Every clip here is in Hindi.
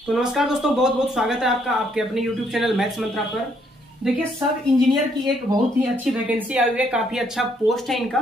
तो नमस्कार दोस्तों, बहुत बहुत स्वागत है आपका, आपके अपने YouTube चैनल मैथ्स मंत्रा पर। देखिए, सब इंजीनियर की एक बहुत ही अच्छी वैकेंसी आई हुई है, काफ़ी अच्छा पोस्ट है इनका।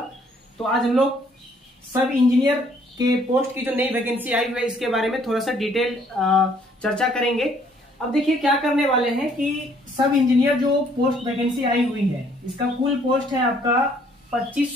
तो आज हम लोग सब इंजीनियर के पोस्ट की जो नई वैकेंसी आई हुई है, इसके बारे में थोड़ा सा डिटेल चर्चा करेंगे। अब देखिए, क्या करने वाले हैं कि सब इंजीनियर जो पोस्ट वैकेंसी आई हुई है, इसका कुल पोस्ट है आपका पच्चीस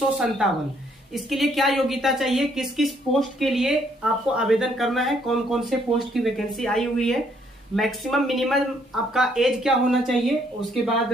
इसके लिए क्या योग्यता चाहिए? किस किस पोस्ट के लिए आपको आवेदन करना है? कौन कौन से पोस्ट की वैकेंसी आई हुई है? मैक्सिमम मिनिमम आपका एज क्या होना चाहिए? उसके बाद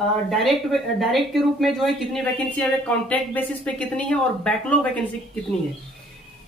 डायरेक्ट डायरेक्ट के रूप में जो है कितनी वैकेंसी है कॉन्ट्रैक्ट बेसिस पे कितनी है और बैकलॉग वैकेंसी कितनी है?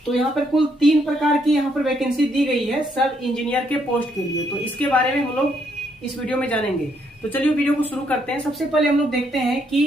तो यहाँ पर कुल तीन प्रकार की यहाँ पर वैकेंसी दी गई है, सब इंजीनियर के पोस्ट के लिए। तो इसके बारे में हम लोग इस वीडियो में जानेंगे। तो चलिए वीडियो को शुरू करते हैं। सबसे पहले हम लोग देखते हैं कि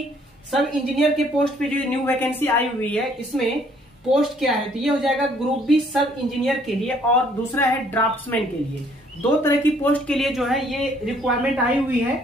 सब इंजीनियर के पोस्ट पे जो न्यू वैकेंसी आई हुई है इसमें पोस्ट क्या है? तो ये हो जाएगा ग्रुप बी सब इंजीनियर के लिए और दूसरा है ड्राफ्ट्समैन के लिए। दो तरह की पोस्ट के लिए जो है ये रिक्वायरमेंट आई हुई है।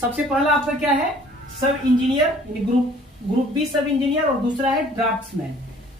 सबसे पहला आपका क्या है? Sub engineer group group B sub engineer और दूसरा है ड्राफ्ट्समैन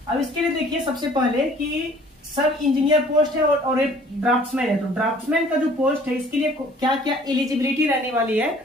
अब इसके लिए देखिए सबसे पहले कि सब इंजीनियर पोस्ट है और, और एक ड्राफ्ट्समैन है। तो ड्राफ्ट्समैन का जो पोस्ट है इसके लिए क्या क्या एलिजिबिलिटी रहने वाली है?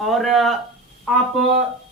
और आप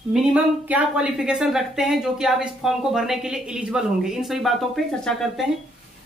मिनिमम क्या क्वालिफिकेशन रखते हैं जो कि आप इस फॉर्म को भरने के लिए एलिजिबल होंगे? इन सभी बातों पे चर्चा करते हैं।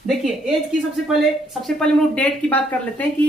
देखिए एज की सबसे पहले सबसे पहले हम डेट की बात कर लेते हैं कि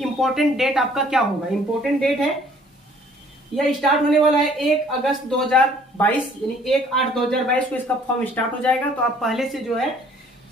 इंपॉर्टेंट डेट आपका क्या होगा। इंपॉर्टेंट डेट है यह स्टार्ट होने वाला है एक अगस्त 2022 यानी एक आठ 2022 को इसका फॉर्म स्टार्ट हो जाएगा। तो आप पहले से जो है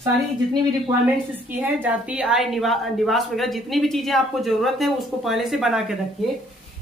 सारी जितनी भी रिक्वायरमेंट्स इसकी है जाति आय निवा, निवास वगैरह जितनी भी चीज़ें आपको ज़रूरत है उसको पहले से बना के रखिए।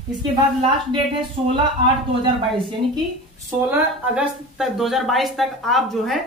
इसके बाद लास्ट डेट है 16 आठ 2022 यानी कि 16 अगस्त तक 2022 तक आप जो है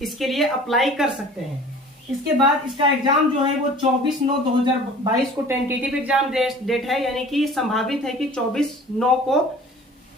इसके लिए अप्लाई कर सकते हैं। इसके बाद इसका एग्ज़ाम जो है वो 24 नौ 2022 को टेंटेटिव एग्ज़ाम डेट है, यानी कि संभावित है कि 24 नौ को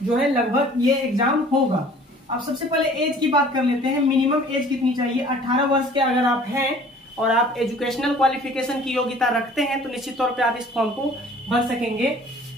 जो है लगभग ये एग्ज़ाम होगा। अब सबसे पहले एज की बात कर लेते हैं। मिनिमम एज कितनी चाहिए? 18 वर्ष के अगर आप हैं और आप एजुकेशनल क्वालिफिकेशन की योग्यता रखते हैं तो निश्चित तौर पे आप इस फॉर्म को भर सकेंगे।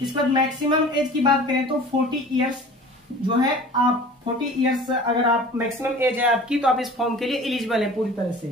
इस पर मैक्सिमम एज की बात करें तो 40 इयर्स जो है आप 40 इयर्स अगर आप मैक्सिमम एज है आपकी तो आप इस फॉर्म के लिए एलिजिबल है पूरी तरह से।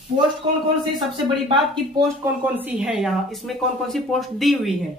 पोस्ट कौन कौन सी, सबसे बड़ी बात की पोस्ट कौन कौन सी है यहाँ, इसमें कौन कौन सी पोस्ट दी हुई है।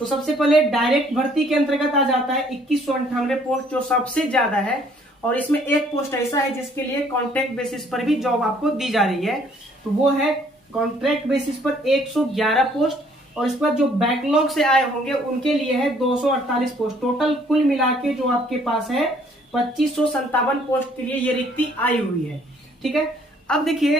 तो सबसे पहले डायरेक्ट भर्ती के अंतर्गत आ जाता है इक्कीस पोस्ट जो सबसे ज़्यादा है, और इसमें एक पोस्ट ऐसा है जिसके लिए कॉन्ट्रैक्ट बेसिस पर भी जॉब आपको दी जा रही है। तो वो है कॉन्ट्रैक्ट बेसिस पर 111 पोस्ट और इस पर जो बैकलॉग से आए होंगे, उनके लिए है 248 पोस्ट टोटल कुल मिला के जो आपके पास है, पच्चीस पोस्ट के लिए ये रिक्ति आई हुई है। ठीक है? अब देखिए,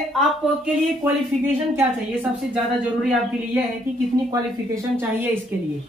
आपके लिए क्वालिफिकेशन क्या चाहिए? सबसे ज़्यादा ज़रूरी आपके लिए यह है कि कितनी क्वालिफिकेशन चाहिए इसके लिए।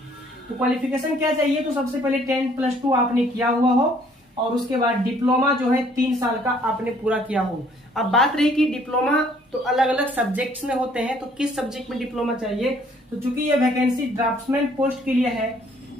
तो क्वालिफिकेशन क्या चाहिए? तो सबसे पहले टेन प्लस टू आपने किया हुआ हो। और उसके बाद डिप्लोमा जो है तीन साल का आपने पूरा किया हो। अब बात रही कि डिप्लोमा तो अलग अलग सब्जेक्ट्स में होते हैं तो किस सब्जेक्ट में डिप्लोमा चाहिए? तो चूँकि ये वैकेंसी ड्राफ्ट्समैन पोस्ट के लिए है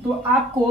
तो आपको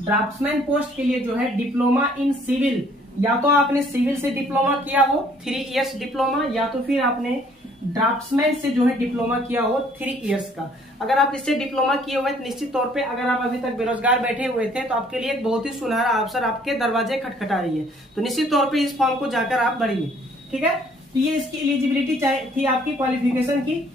ड्राफ्ट्समैन पोस्ट के लिए जो है डिप्लोमा इन सिविल, या तो आपने सिविल से डिप्लोमा किया हो थ्री इयर्स डिप्लोमा, या तो फिर आपने ड्राफ्ट्समैन से जो है डिप्लोमा किया हो थ्री इयर्स का। अगर आप इससे डिप्लोमा किए हुए तो निश्चित तौर पे अगर आप अभी तक बेरोजगार बैठे हुए थे तो आपके लिए एक बहुत ही सुनहरा अवसर आपके दरवाजे खटखटा रही है। तो निश्चित तौर पे इस फॉर्म को जाकर आप भरिए, ठीक है? तो ये इसकी एलिजिबिलिटी थी आपकी क्वालिफिकेशन की।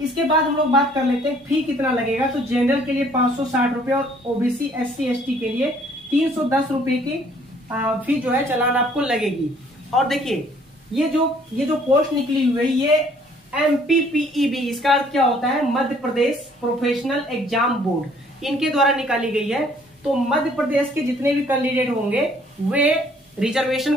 इसके बाद हम लोग बात कर लेते हैं फ़ी कितना लगेगा? तो जनरल के लिए पाँच सौ और ओबीसी एस सी के लिए तीन सौ की फ़ी जो है चलान आपको लगेगी। और देखिए, ये जो ये जो पोस्ट निकली हुई है, ये एमपीपीईबी इसका अर्थ क्या होता है? Madhya Pradesh professional exam board. इनके द्वारा निकाली गई है। तो मध्य प्रदेश के जितने भी कैंडिडेट होंगे, वे रिजर्वेशन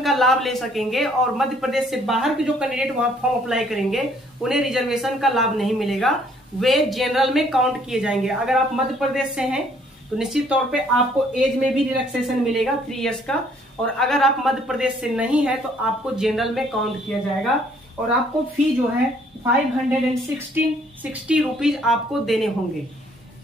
का लाभ ले सकेंगे और मध्य प्रदेश से बाहर के जो कैंडिडेट वहाँ फॉर्म अप्लाई करेंगे, उन्हें रिजर्वेशन का लाभ नहीं मिलेगा। वे जनरल में काउंट किए जाएँगे। अगर आप मध्य प्रदेश से हैं तो निश्चित तौर पे आपको एज में भी रिलैक्सेशन मिलेगा थ्री इयर्स का। और अगर आप मध्य प्रदेश से नहीं है तो आपको जनरल में काउंट किया जाएगा। और आपको फ़ी जो है five hundred and sixteen sixty rupees आपको देने होंगे।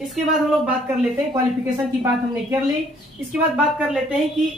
इसके बाद हम लोग बात कर लेते हैं क्वालिफिकेशन की बात हमने कर ली। इसके बाद बात कर लेते हैं कि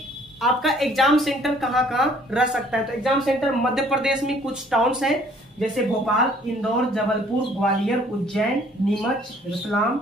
आपका एग्ज़ाम सेंटर कहाँ कहाँ रह सकता है। तो एग्ज़ाम सेंटर मध्य प्रदेश में कुछ टाउन्स हैं, जैसे भोपाल, इंदौर, जबलपुर, ग्वालियर, उज्जैन, नीमच, रतलाम,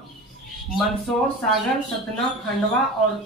मंदसौर, सागर, सतना, खंडवा और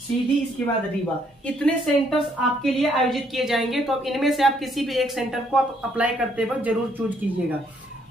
सीधी इसके बाद रीवा। इतने सेंटर्स आपके लिए आयोजित किए जाएँगे तो अब इनमें से आप किसी भी एक सेंटर को आप अप्लाई करते वक्त ज़रूर चूज़ कीजिएगा।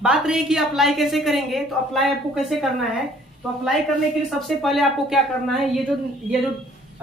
बात रही कि अप्लाई कैसे करेंगे तो अप्लाई आपको कैसे करना है? तो अप्लाई करने के लिए सबसे पहले आपको क्या करना है, ये जो ये जो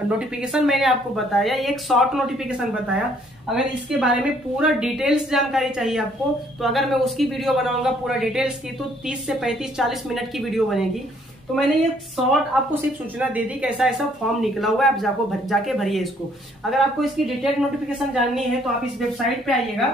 नोटिफिकेशन मैंने आपको बताया, एक शॉर्ट नोटिफिकेशन बताया। अगर इसके बारे में पूरा डिटेल्स जानकारी चाहिए आपको तो अगर मैं उसकी वीडियो बनाऊँगा पूरा डिटेल्स की तो 30 से 35 40 मिनट की वीडियो बनेगी। तो मैंने ये शॉर्ट आपको सिर्फ़ सूचना दे दी कैसा ऐसा फॉर्म निकला हुआ है आप जाको भर, जाके भरिए इसको। अगर आपको इसकी डिटेल नोटिफिकेशन जाननी है तो आप इस वेबसाइट पे आइएगा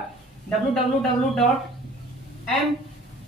W W W dot M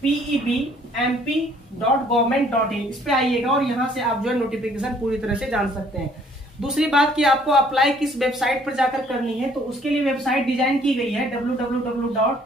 PEB MP dot government dot in इस पे आइएगा और यहाँ से आप जो है नोटिफिकेशन पूरी तरह से जान सकते हैं। दूसरी बात कि आपको अप्लाई किस वेबसाइट पर जाकर करनी है तो उसके लिए वेबसाइट डिज़ाइन की गई है W W W dot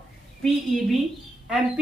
PEB M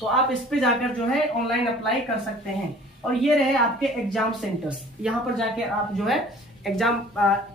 तो आप इस पे जाकर जो है ऑनलाइन अप्लाई कर सकते हैं। और ये रहे आपके एग्ज़ाम सेंटर्स यहाँ पर जाके आप जो है एग्ज़ाम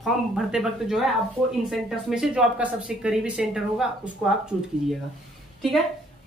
फॉर्म भरते वक्त जो है आपको इन सेंटर्स में से जो आपका सबसे करीबी सेंटर होगा, उसको आप चूज़ कीजिएगा। ठीक है?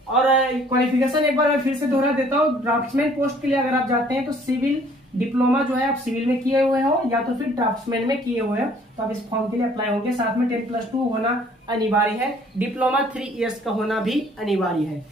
और क्वालिफिकेशन एक बार मैं फिर से दोहरा देता हूँ। ड्राफ्टमैन पोस्ट के लिए अगर आप जाते हैं तो सिविल डिप्लोमा जो है आप सिविल में किए हुए हो या तो फिर ड्राफ्टमैन में किए हुए हो तो आप इस फॉर्म के लिए अप्लाई होंगे। साथ में टेन प्लस टू होना अनिवार्य है। डिप्लोमा थ्री इयर्स का होना भी अनिवार्य है।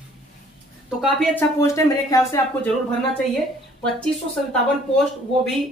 तो काफ़ी अच्छा पोस्ट है, मेरे ख्याल से आपको ज़रूर भरना चाहिए। पच्चीस पोस्ट वो भी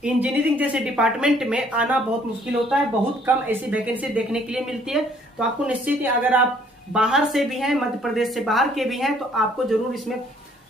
इंजीनियरिंग जैसे डिपार्टमेंट में आना बहुत मुश्किल होता है। बहुत कम ऐसी वैकेंसी देखने के लिए मिलती है। तो आपको निश्चित ही अगर आप बाहर से भी हैं, मध्य प्रदेश से बाहर के भी हैं तो आपको ज़रूर इसमें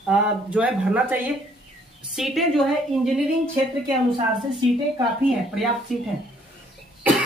जो है भरना चाहिए। सीटें जो है इंजीनियरिंग क्षेत्र के अनुसार से सीटें काफ़ी है, पर्याप्त सीट है।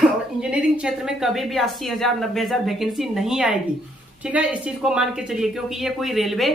और इंजीनियरिंग क्षेत्र में कभी भी अस्सी हज़ार, नब्बे हज़ार वैकेंसी नहीं आएगी। ठीक है, इस चीज़ को मान के चलिए, क्योंकि ये कोई रेलवे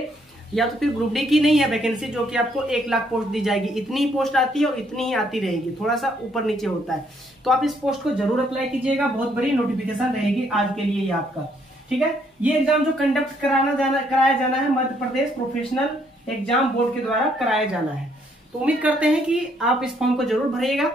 या तो फिर ग्रुप डी की नहीं है वैकेंसी जो कि आपको एक लाख पोस्ट दी जाएगी। इतनी ही पोस्ट आती है और इतनी ही आती रहेगी। थोड़ा सा ऊपर नीचे होता है। तो आप इस पोस्ट को ज़रूर अप्लाई कीजिएगा। बहुत बड़ी नोटिफिकेशन रहेगी आज के लिए ये आपका। ठीक है, ये एग्ज़ाम जो कंडक्ट कराना जाना, कराया जाना है Madhya Pradesh professional exam board के द्वारा कराया जाना है। तो उम्मीद करते हैं कि आप इस फॉर्म को ज़रूर भरिएगा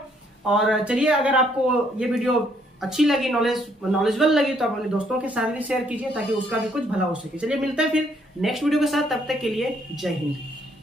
और चलिए, अगर आपको ये वीडियो अच्छी लगी, नॉलेज, नॉलेजबल लगी तो आप अपने दोस्तों के साथ भी शेयर कीजिए ताकि उसका भी कुछ भला हो सके। चलिए, मिलते हैं फिर नेक्स्ट वीडियो के साथ। तब तक के लिए जय हिंद।